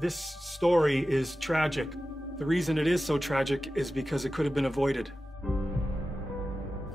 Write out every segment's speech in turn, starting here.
This story is tragic. The reason it is so tragic is because it could have been avoided.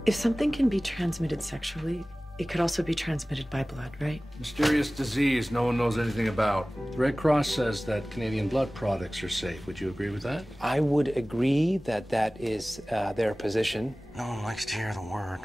If something can be transmitted sexually, it could also be transmitted by blood, right? Mysterious disease no one knows anything about. The Red Cross says that Canadian blood products are safe. Would you agree with that? I would agree that that is uh, their position. No one likes to hear the word.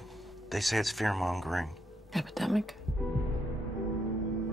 They say it's fear mongering. Epidemic?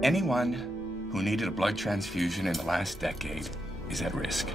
Anyone who needed a blood transfusion in the last decade is at risk.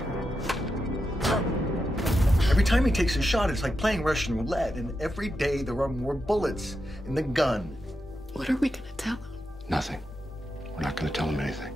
Every time he takes a shot, it's like playing Russian roulette, and every day there are more bullets in the gun. What are we gonna tell him? Nothing. We're not going to tell him anything.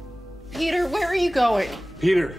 Peter, where are you going? Peter!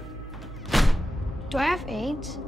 Do I have AIDS?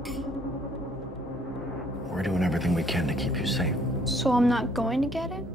We're doing everything we can to keep you safe. So I'm not going to get it?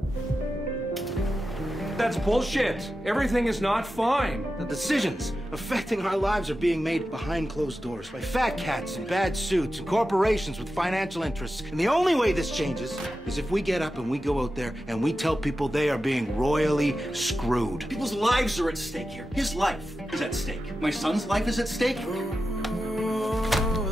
That's bullshit. Everything is not fine. The decisions affecting our lives are being made behind closed doors by fat cats in bad suits and corporations with financial interests. And the only way this changes is if we get up and we go out there and we tell people they are being royally screwed. People's lives are at stake here. His life is at stake. My son's life is at stake.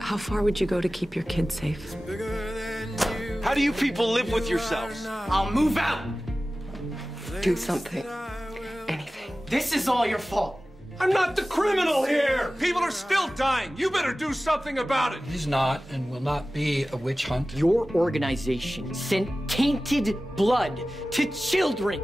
How far would you go to keep your kids safe? How do you people live with yourselves? I'll move out. Do something. Anything. This is all your fault. I'm not the criminal here. People are still dying. You better do something about it. It is not and will not be a witch hunt. Your organization sent tainted blood to children.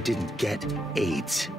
We didn't get AIDS.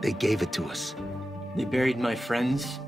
They gave it to us. They buried my friends.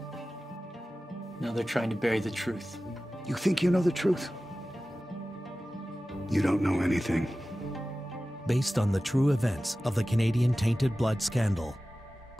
Now they're trying to bury the truth. You think you know the truth? You don't know anything. Based on the true events of the Canadian tainted blood scandal,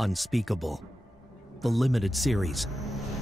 Unspeakable. The limited series,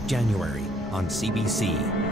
January on CBC.